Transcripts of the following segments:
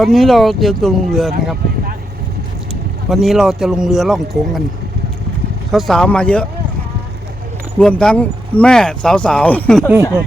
อนนี้เราเตรียมตัวลงเรือนะครับ วันนี้เราจะลงเรือล่องโขงกันสาวๆมาเยอะ รวมทั้งแม่สาว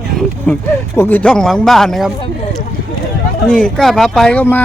ๆก็คือช่องหลังบ้านนะครับ นี่กล้าพาไปก็มา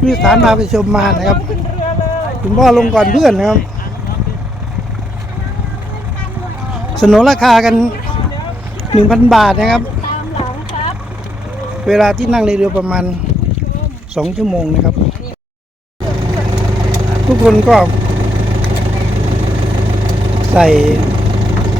พี่สารพาไปชมมานะครับคุณพ่อลงก่อนเพื่อนนะครับ สนนราคากันหนึ่งพันบาทนะครับ เวลาที่นั่งในเรือประมาณ สองชั่วโมงนะครับ ทุกคนก็ ใส่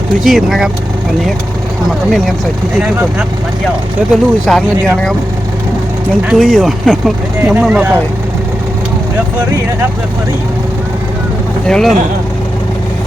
ชูชีพนะครับวันนี้มาคอมเมนต์กันใส่ชูชีพทุกคนครับมาเที่ยวแล้วเป็นลูกอีสานกันเดียวนะครับยังจุ้ยอยู่ยังไม่มาใส่เรือเฟอร์รี่นะครับเรือเฟอร์รี่เดี๋ยวเริ่ม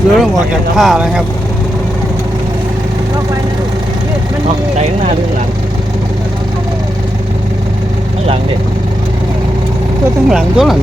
เรือเริ่มออกจากท่าแล้วครับเอาใส่ข้างหน้าหรือข้างหลังข้างหลังเด็ด ก็ทั้งหลังตัวหลัง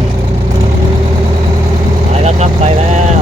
ไปแล้วครับไปแล้ว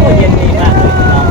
โอ้เย็นดีมากเลยน้อง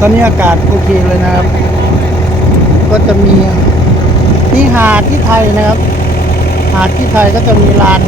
ตอนนี้อากาศโอเคเลยนะครับ ก็จะมีนี่หาดที่ไทยนะครับ หาดที่ไทยก็จะมีลาน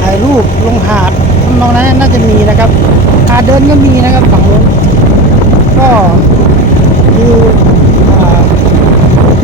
ถ่ายรูปลงหาดทำนองนั้นน่าจะมีนะครับหาดเดินก็มีนะครับฝั่งนู้นก็คืออ่า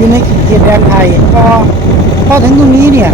อยู่ในเขตแดนไทยพอพอถึงตรงนี้เนี่ย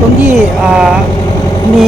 ตรงที่มี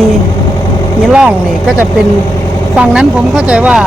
มีร่องนี่ก็จะเป็นฝั่งนั้นผมเข้าใจว่า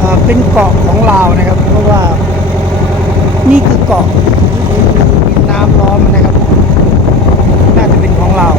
อ่าเป็นเกาะของลาวนะครับ เพราะว่านี่คือเกาะมีน้ำล้อมนะครับ น่าจะเป็นของลาว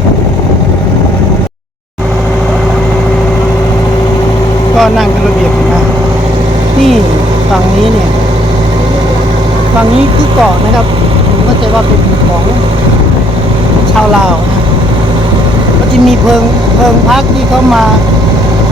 ก็นั่งเป็นระเบียบนะนี่ฝั่งนี้เนี่ย ฝั่งนี้คือเกาะนะครับ ผมเข้าใจว่าเป็นของชาวลาวนะก็จะมีเพิงเพิงพักที่เขามา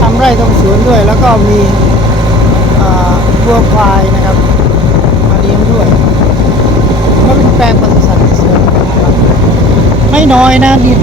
ทำไร่ทำสวนด้วย แล้วก็มีวัวควายนะครับ มาเลี้ยงด้วยก็เป็นแปลงปศุสัตว์ที่สวยงามนไม่น้อยนะดิน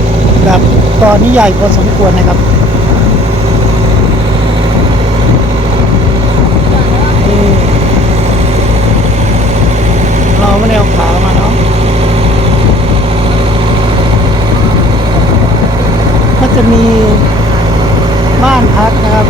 แบบตอนนี้ใหญ่พอสมควรนะครับนี่เราไม่ได้เอาขามาเนาะก็จะมีบ้านพักนะครับ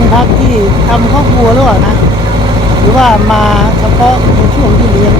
งพักที่ทำครอบครัวหรือเปล่านะ หรือว่ามาเฉพาะในช่วงที่เลี้ยง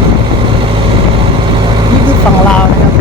นี่คือฝั่งลาวนะครับ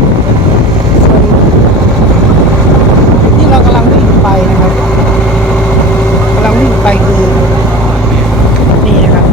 ส่วนที่เรากำลังวิ่งไปนะครับกำลังวิ่งไปคือนี่นะครับ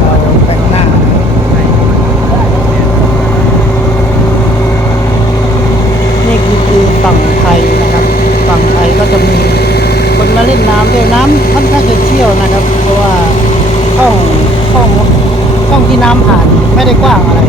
เราไปข้างหน้า นี่คือคือฝั่งไทยนะครับ ฝั่งไทยก็จะมีคนมาเล่นน้ำด้วยน้ำค่อนข้างจะเชี่ยวนะครับ เพราะว่าช่องช่องช่องที่น้ำผ่านไม่ได้กว้างอะไร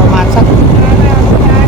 ประมาณสัก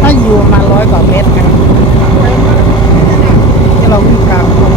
ถ้าอยู่ประมาณร้อยกว่าเมตรนะครับที่เราวิ่งกลางคลอง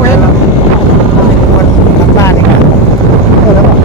เว้นคนทางบ้านนี่ครับเออแล้วบอก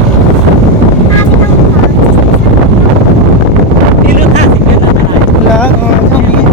นี่เรื่องห้าสิบเมตรนะทนาย แล้วเออช่วงนี้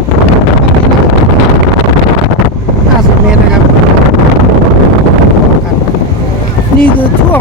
ห้าสิบเมตรนะครับ นี่คือช่วง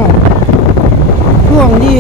ช่วงที่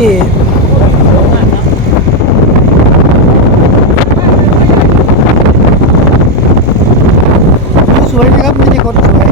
สวยนะครับ ไม่ใช่คนสวย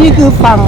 นี่คือฝั่ง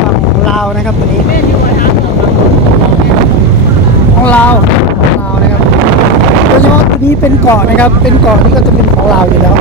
ฝั่งลาวนะครับตัวนี้ของลาวของลาวนะครับโดยเฉพาะตัวนี้เป็นเกาะนะครับ เป็นเกาะนี่ก็จะเป็นของลาวอยู่แล้ว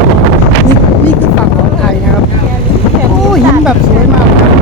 นี่นี่คือฝั่งของไทยนะครับโอ้หินแบบสวยมากเลยครับ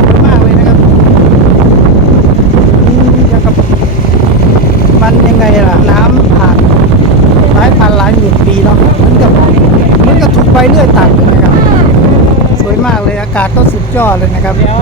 สวยมากเลยนะครับอืมนะครับ มันยังไงล่ะ น้ำผ่านหลายพันหลายหมื่นปีเนาะเหมันกับเหมันกับถูกใบเลื่อยตัดเลยนะครับ สวยมากเลยอากาศก็สุดยอดเลยนะครับแล้ว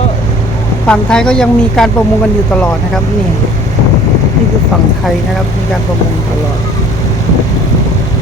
ฝั่งไทยก็ยังมีการประมงกันอยู่ตลอดนะครับ นี่นี่คือฝั่งไทยนะครับ มีการประมงตลอด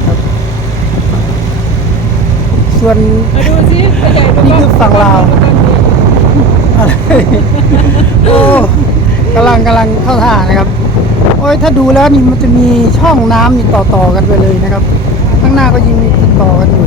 ครับ ส่วนมาดูสินี่คือฝั่งลาวอะไรโอ้กำลังกำลังเข้าท่านะครับ โอ้ยถ้าดูแล้วนี่มันจะมีช่องน้ำนี่ต่อต่อๆกันไปเลยนะครับ ข้างหน้าก็ยังมีติดต่อกันอยู่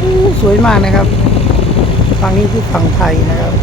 อู้ สวยมากนะครับ ฝั่งนี้คือฝั่งไทยนะครับ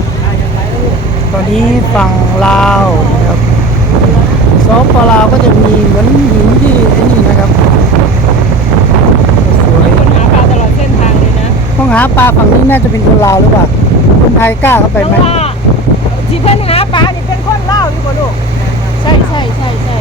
ตอนนี้ฝั่งลาวนะครับสปลาวก็จะมีเหมือนหินที่ไอ้นี่นะครับสวยคนหาปลาตลอดเส้นทางเลยนะห้องหาปลาฝั่งนี้น่าจะเป็นคนลาวหรือเปล่าคนไทยกล้าเข้าไปเพไหมราะว่าที่เพิ่นหาปลานี่เป็นคนเล่าวอยู่บ่ลูกใช่ใช่ใช่ใช่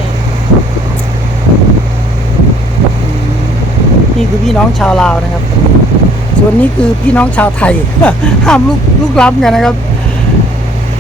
นี่คือพี่น้องชาวลาวนะครับ ส่วนนี้คือพี่น้องชาวไทย ห้ามลูกลูกล้ำกันนะครับ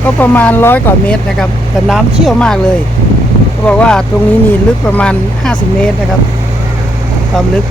ก็ประมาณร้อยกว่าเมตรนะครับ แต่น้ำเชี่ยวมากเลยเขาบอกว่าตรงนี้นี่ลึกประมาณ 50 เมตรนะครับ ความลึก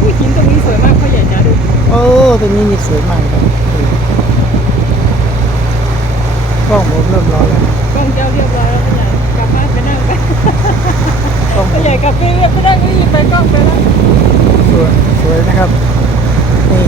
อุ้ยหินตรงนี้สวยมากเขาใหญ่จ้าดูโอ้ตรงนี้นี่สวยมากครับกล้องผมเริ่มร้อนแล้วกล้องเจ้าเรียบร้อยแล้วพ่อใหญ่กลับบ้านไปนั่งไปกล้องผพ่อมใหญ่กลับไปเรียบไปนั่งก็ยิบไปกล้องไปแล้วสวยสวยนะครับ นี่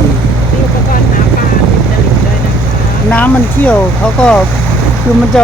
มีอุปกรณ์หาปลาติดตลิ่งด้วยนะคะน้ำมันเที่ยวเขาก็คือมันจะ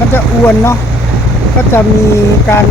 มันจะอวนเนาะก็จะมีการ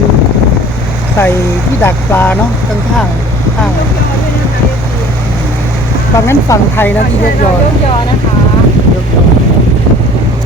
ใส่ที่ดักปลาเนาะข้างข้างข้างยกยอด้วยนะคะยกยอฝั่งนั้นฝั่งไทยนะที่ยกยอยกยอนะคะยกยอ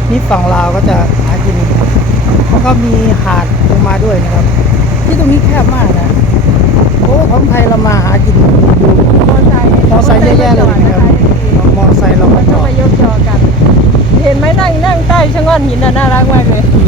นี่ฝั่งลาวก็จะหากินเขาก็มีหาดลงมาด้วยนะครับ ที่ตรงนี้แคบมากนะโอ้ของไทยเรามาหากินดู มอไซค์มอไซค์เยอะแยะเลยนะครับมอไซค์เราก็มันจก็อดไปยกยอกัน เห็นไหมนั่งนั่งใต้ชะง่อนหินน่ะน่ารักมากเลยอื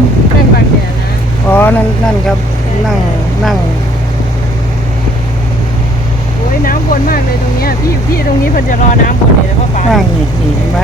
มนั่งบางแดดนะอ๋อนั่นนั่นครับนั่งนั่งโอ้ยน้ำวนมากเลยตรงเนี้ยพี่พี่ตรงนี้เพิ่นจะรอน้ำวนเนี่ยเพราะปลานั่งนี่นี่เห็นไหม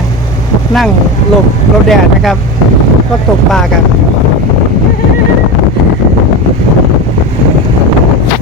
นั่งหลบหลบแดดนะครับ ก็ตกปลากัน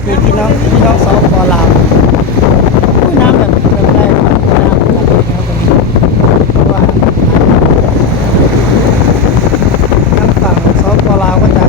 นี่พี่น้องพี่น้องสองปอลาวอุ้ยน้ำแบบแบบได้ครับน้ำแบบนี้ครับตรงนี้เพราะว่าน้ำฝั่งสองปอลาวก็จะ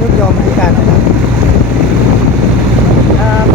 ยกยอมให้กันนะครับครับ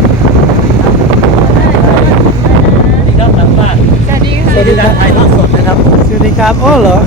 นี่ครับหลังบ้าน สวัสดีค่ะ สวัสดีการถ่ายทอดสดนะครับ สวัสดี ครับโอ้เหรอ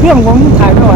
เรื่องผมถ่ายไม่ไหว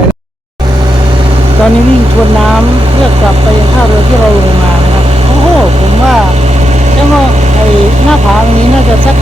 ตอนนี้วิ่งทวนน้ำเพื่อกลับไปยังท่าเรือที่เราลงมานะครับโอ้โหผมว่าเจ้าว่าไอ้หน้าผาตรงนี้น่าจะสัก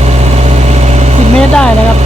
สิบเมตรได้นะครับ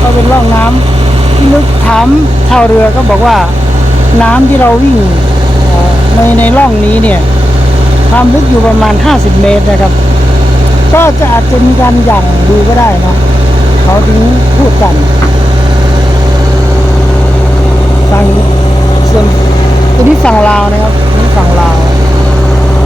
ก็เป็นร่องน้ำที่ลึกถามชาเรือก็บอกว่าน้ำที่เราวิ่งในในร่องนี้เนี่ย ความลึกอยู่ประมาณ 50 เมตรนะครับ ก็จะอาจจะมีการหยั่งดูก็ได้นะ เขาถึงพูดกันฝั่งส่วนตัวนี้ฝั่งลาวนะครับนี่ฝั่งลาว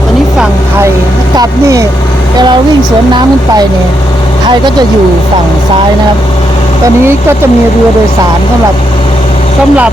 ตัวนี้ฝั่งไทยถ้ากลับนี่เวลาวิ่งสวนน้ำขึ้นไปเนี่ยไทยก็จะอยู่ฝั่งซ้ายนะครับ ตอนนี้ก็จะมีเรือโดยสารสำหรับสำหรับ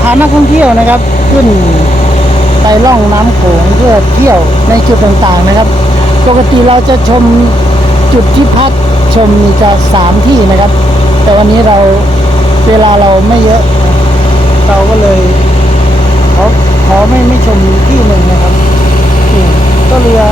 พานักท่องเที่ยวนะครับ ขึ้นไปล่องน้ำโขงเพื่อเที่ยวในจุดต่างๆนะครับ ปกติเราจะชมจุดที่พัก ชมมีจะสามที่นะครับ แต่วันนี้เราเวลาเราไม่เยอะ เราก็เลยขอขอไม่ไม่ชมที่หนึ่งนะครับนี่ก็เรือ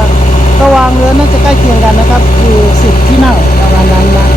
ก็วางเรือน่าจะใกล้เคียงกันนะครับ คือสิบที่นั่งประมาณนั้นนะ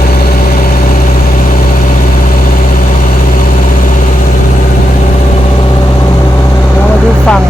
เรามาดูฝั่ง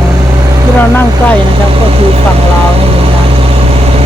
ที่เรานั่งใกล้นะครับ ก็คือฝั่งลาวนี่นะ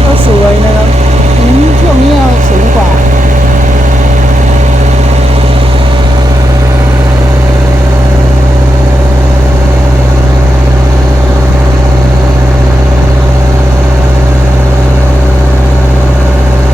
ก็สวยนะครับ ช่วงนี้เอาสูงกว่า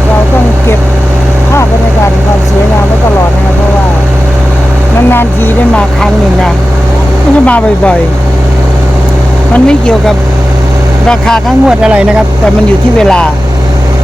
เราต้องเก็บภาพบรรยากาศความสวยงามไว้ตลอดนะเพราะว่านานๆทีได้มาครั้งหนึ่งนะไม่ใช่มาบ่อยๆ มันไม่เกี่ยวกับราคาค่างวดอะไรนะครับ แต่มันอยู่ที่เวลา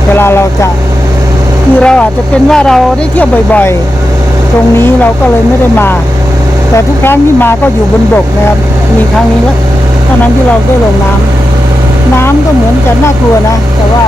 เวลาเราจะ คือเราอาจจะเป็นว่าเราได้เที่ยวบ่อยๆ ตรงนี้เราก็เลยไม่ได้มา แต่ทุกครั้งที่มาก็อยู่บนบกนะครับ มีครั้งนี้แล้วเท่านั้นที่เราได้ลงน้ำน้ำก็เหมือนจะน่ากลัวนะ แต่ว่า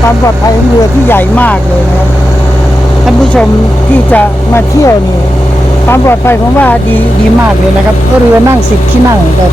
ความปลอดภัยของเรือที่ใหญ่มากเลยนะครับท่านผู้ชมที่จะมาเที่ยวนี่ความปลอดภัยผมว่าดีดีมากเลยนะครับเรือนั่งสิบที่นั่งแต่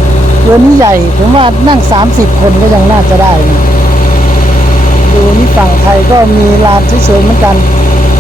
เรือนี้ใหญ่ผมว่านั่งสามสิบคนก็ยังน่าจะไดู้นี่ฝั่งไทยก็มีลานสวยๆเหมือนกัน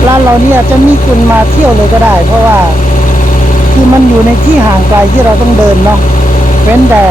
ร้านเราเนี่ยจะมีคนมาเที่ยวเลยก็ได้ เพราะว่าคือมันอยู่ในที่ห่างไกลที่เราต้องเดินเนาะเว้นแต่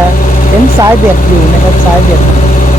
เห็นสายเบ็ดอยู่นะครับสายเบ็ด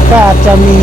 ก็อาจจะมี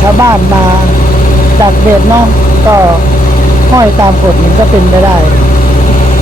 ชาวบ้านมาดักเบ็ดเนาะก็ห้อยตามโขดหินก็เป็นไปได้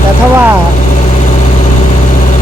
แต่ถ้าว่า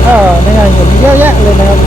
เออในงานเห็นเยอะแยะเลยนะครับ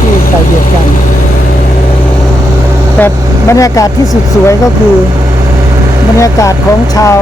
ที่ใส่เบ็ดกัน แต่บรรยากาศที่สุดสวยก็คือบรรยากาศของชาว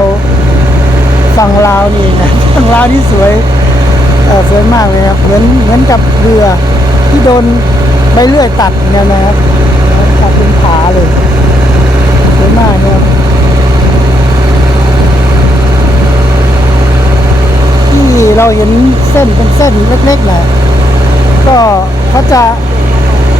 ฝั่งลาวนี่นะฝั่งลาวนี่สวยเออสวยมากเลยครับเหมือนเหมือนกับเรือที่โดนใบเลื่อยตัดเนี่ยนะครับตัดเป็นผาเลยสวยมากนะครับที่เราเห็นเส้นเป็นเส้นเล็กๆนะก็เขาจะ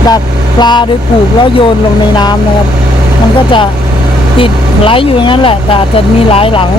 ดักปลาโดยผูกแล้วโยนลงในน้ำนะครับ มันก็จะติดไหลอยู่อย่างนั้นแหละ แต่อาจจะมีหลายหลัง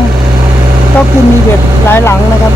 ก็คือมีเบ็ดหลายหลังนะครับ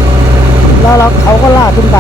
แล้วเราเขาก็ลากขึ้นไป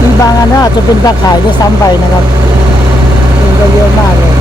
มีบางอันน่าจะเป็นตะข่ายด้วยซ้ำไปนะครับมันก็เยอะมากเลย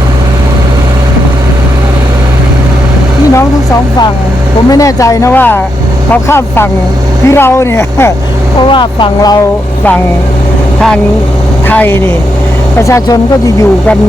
พี่น้องทั้งสองฝั่ง ผมไม่แน่ใจนะว่าเขาข้ามฝั่งที่เราเนี่ย เพราะว่าฝั่งเราฝั่งทางไทยนี่ ประชาชนก็จะอยู่กัน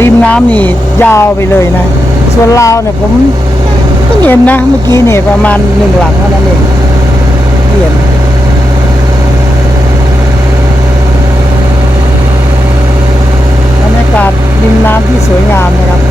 ริมน้ำนี่ยาวไปเลยนะ ส่วนลาวเนี่ยผมเพิ่งเห็นนะเมื่อกี้เนี่ยประมาณหนึ่งหลังเท่านั้นเองที่เห็นบรรยากาศริมน้ำที่สวยงามนะครับ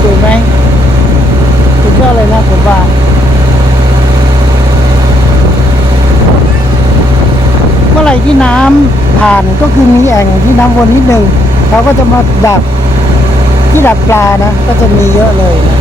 สวยไหมสุดยอดเลยนะผมว่า เมื่อไหร่ที่น้ำ ผ่านก็คือมีแอ่งที่น้ำวนนิดนึงเขาก็จะมาดักที่ดักปลานะ ก็จะมีเยอะเลยนะ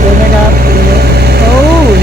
เห็นไหมครับตรงนี้โอ้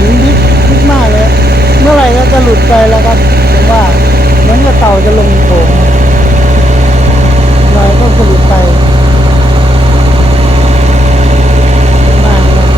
หินดิบดิบมากเลย เมื่อไหร่ก็จะหลุดไปแล้วครับผมว่าเหมือนกับเต่าจะลงโถงหน่อยก็จะหลุดไปมากครับ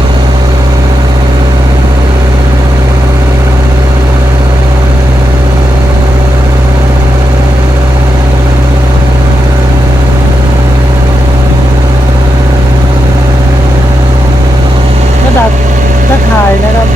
กระดักตะข่ายนะครับ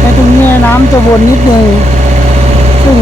ในตรงนี้น้ำ จะวนนิดนึง ซึ่ง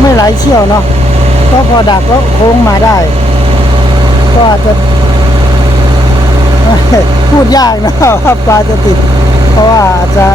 ไม่ไหลเชี่ยวเนาะก็พอดักก็โค้งมาได้ ก็อาจจะ พูดยากนะว่าปลาจะติด เพราะว่าอาจจะ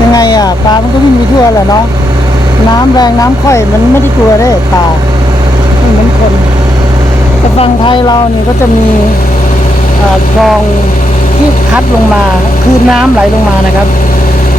ยังไงอะปลามันก็วิ่งไปทั่วแหละเนาะน้ำแรงน้ำค่อยมันไม่ได้กลัวได้ปลาไม่เหมือนคนแต่ฝั่งไทยเราเนี่ยก็จะมีคลองที่คัดลงมา คือน้ำไหลลงมานะครับ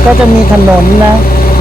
ก็จะมีถนนนะ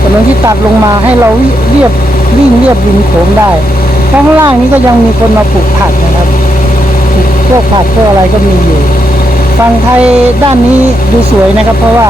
ถนนที่ตัดลงมาให้เราเรียบวิ่งเรียบริมโขงได้ข้างล่างนี้ก็ยังมีคนมาปลูกผักนะครับปลูกพวกผักพวกอะไรก็มีอยู่ฝั่งไทยด้านนี้ดูสวยนะครับ เพราะว่า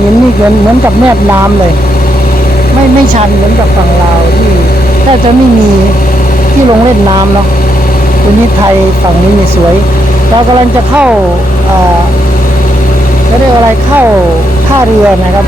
หินนี่เหมือนเหมือนกับแนบน้ำเลย ไม่ไม่ชันเหมือนกับฝั่งลาวที่แทบจะไม่มีที่ลงเล่นน้ำเนาะวันนี้ไทยฝั่งนี้นี่สวย เรากำลังจะเข้าอ่าเขาเรียกอะไรเข้าท่าเรือนะครับ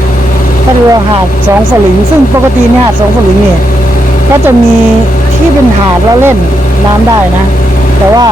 ท่าเรือหาดสองสลึงซึ่งปกติเนี่ยหาดสองสลึงเนี่ยก็จะมีที่เป็นหาดแล้วเล่นน้ำได้นะ แต่ว่า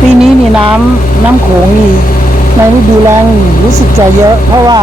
ปีนี้นี่น้ำน้ำโขงนี่ในฤดูแล้งรู้สึกจะเยอะ เพราะว่า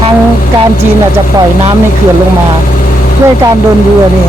ทางการจีนอาจจะปล่อยน้ำในเขื่อนลงมาเพื่อการเดินเรือนี่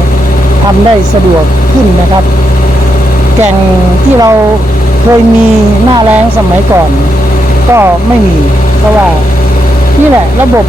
ทำได้สะดวกขึ้นนะครับ แก่งที่เราเคยมีหน้าแรงสมัยก่อน ก็ไม่มี เพราะว่านี่แหละระบบ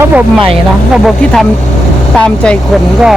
ระบบใหม่นะระบบที่ทำตามใจคนก็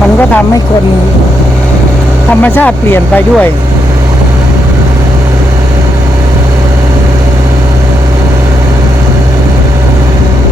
มันก็ทำให้คน ธรรมชาติเปลี่ยนไปด้วย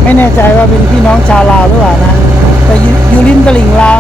ไม่แน่ใจว่าเป็นพี่น้องชาวลาวหรือเปล่านะแต่อยู่ริมตลิ่งลาว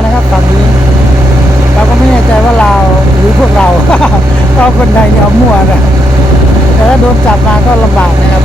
ใจว่าเราวหรือพวกเราก็คนไทยเนี่ยเอามั่วนะแต่ถ้าโดนจับมาก็ลำบากนะครับ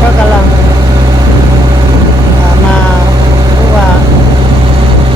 ก็กำลังอ่ามาเรียกว่า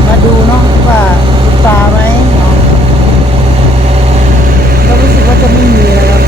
มาดูเนาะว่ามีปลาไหมเนาะก็รู้สึกว่าจะไม่มีนะครับ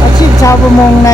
อา ชาวประมงใน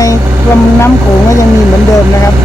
ลำน้ำโขงก็ยังมีเหมือนเดิมนะครับ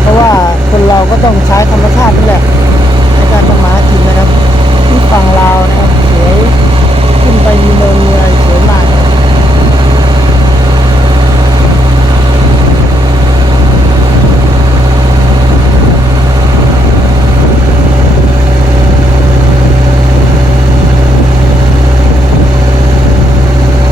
เพราะว่าคนเราก็ต้องใช้ธรรมชาตินี่แหละในการทำมาหากินนะครับ ที่ฝั่งลาวนะครับสวยขึ้นไปมีเนินมี